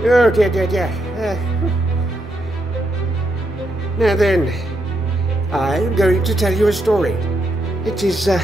Oh dear, dear, dear. Uh, now then, I'm going to tell you a story. It is, uh,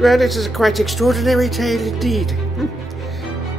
well, it is a quite extraordinary tale indeed.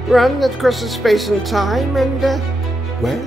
One that crosses space and time, and, uh, well,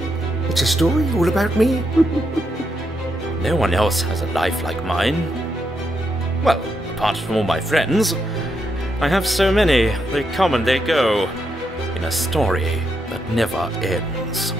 it's a story all about me. no one else has a life like mine. Well, apart from all my friends, I have so many, they come and they go, in a story that never ends.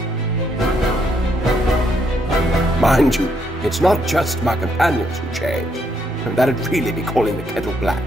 Mind you, it's not just my companions who change. And that'd really be calling the kettle black.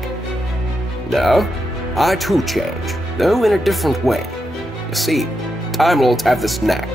No, I too change, though in a different way. You see, Time Lords have this knack.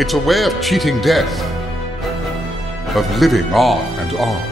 It's a way of cheating death, of living on and on.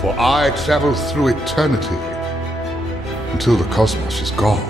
For I travel through eternity until the cosmos is gone.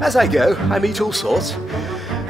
As I go, I meet all sorts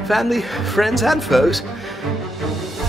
family, friends, and foes.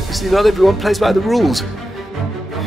You see, not everyone plays by the rules.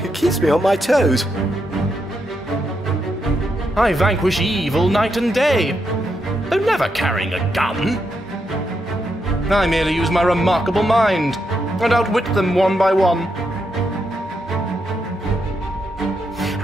It keeps me on my toes. I vanquish evil night and day, though never carrying a gun. I merely use my remarkable mind and outwit them one by one.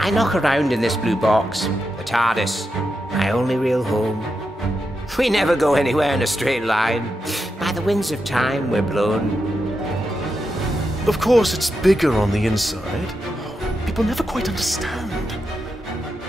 I knock around in this blue box, the TARDIS, my only real home. We never go anywhere in a straight line. By the winds of time, we're blown. Of course, it's bigger on the inside. People never quite understand.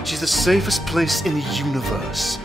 She's the safest place in the universe.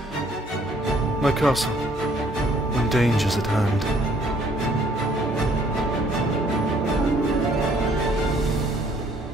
My castle, when danger's at hand.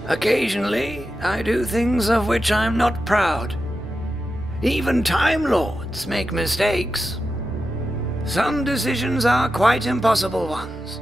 Occasionally, I do things of which I'm not proud. Even Time Lords make mistakes. Some decisions are quite impossible ones.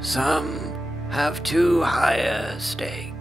Some have too high stakes.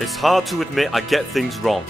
It's hard to admit I get things wrong,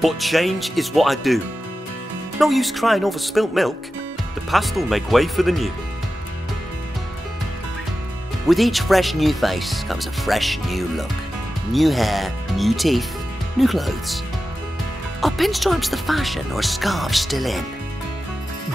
but change is what I do. No use crying over spilt milk. The past will make way for the new. With each fresh new face comes a fresh new look. New hair, new teeth, new clothes. Are pinstripes the fashion or scarves still in?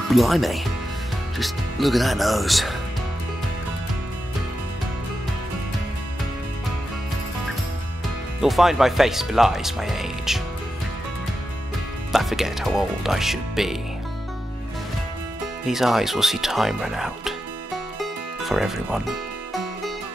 Blimey, just look at that nose. You'll find my face belies my age. I forget how old I should be. These eyes will see time run out. For everyone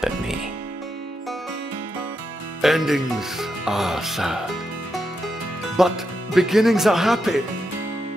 but me. Endings are sad. But beginnings are happy.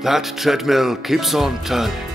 That treadmill keeps on turning.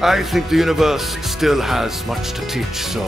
I think the universe still has much to teach, so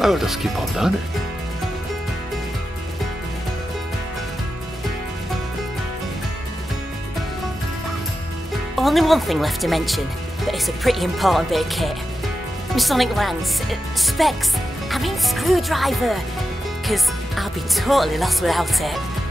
I will just keep on learning. Only one thing left to mention, but it's a pretty important bit of kit. My sonic lance, uh, specs, I mean screwdriver, because I'll be totally lost without it.